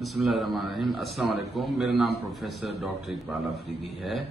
بسم اللہ الرحمن الرحیم۔ السلام علیکم۔ میرا نام پروفیسر ڈاکٹر اقبال افریدی ہے۔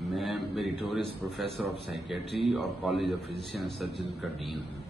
میں میریٹوریس پروفیسر آف سائیکیٹری اور college of physician and surgeon کا ڈین ہوں۔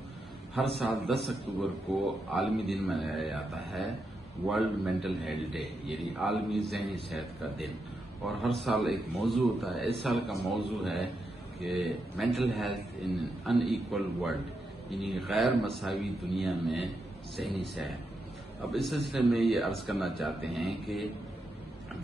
ہر سال دس اکتوبر کو عالمی دن منایا جاتا ہے۔ ورلڈ مینٹل ہیلتھ ڈے یعنی عالمی ذہنی صحت کا دن۔ اور ہر سال ایک موضوع ہوتا ہے۔ اس سال کا موضوع ہے کہ mental health in an equal world یعنی غیر مساوی دنیا میں ذہنی صحت۔ اب اس سلسلے میں یہ عرض کرنا چاہتے ہیں کہ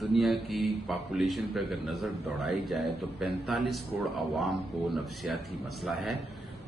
دنیا کی پاپولیشن پہ اگر نظر دوڑائی جائے تو پینتالیس کروڑ عوام کو نفسیاتی مسئلہ ہے،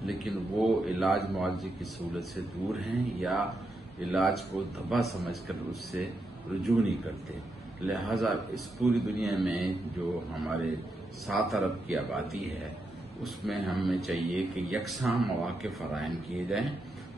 لیکن وہ علاج معالجے کی سہولت سے دور ہیں یا علاج کو دبا سمجھ کر اس سے رجوع نہیں کرتے۔ لہذا اس پوری دنیا میں جو ہمارے سات ارب کی آبادی ہے، اس میں ہمیں چاہیے کہ یکساں مواقع فراہم کیے جائیں۔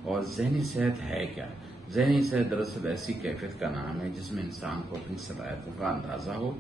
اور ذہنی صحت ہے کیا؟ ذہنی صحت دراصل ایسی کیفیت کا نام ہے جس میں انسان کو اپنی صلاحیتوں کا اندازہ ہو،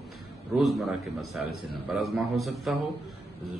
روزمرہ کے مسائل سے نبرزما ہو سکتا ہو،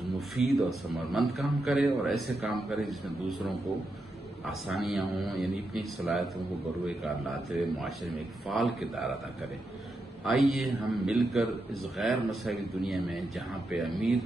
مفید اور سمرمند کام کرے اور ایسے کام کرے جس میں دوسروں کو آسانیاں ہوں یعنی اپنی صلاحیتوں کو بروئے کار لاتے ہوئے معاشرے میں ایک فعال کردار ادا کرے۔ آئیے ہم مل کر اس غیر مسائل دنیا میں جہاں پہ امیر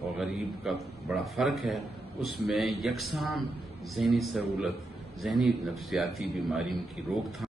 اور غریب کا بڑا فرق ہے، اس میں یکساں ذہنی سہولت ذہنی نفسیاتی بیماریوں کی روک تھام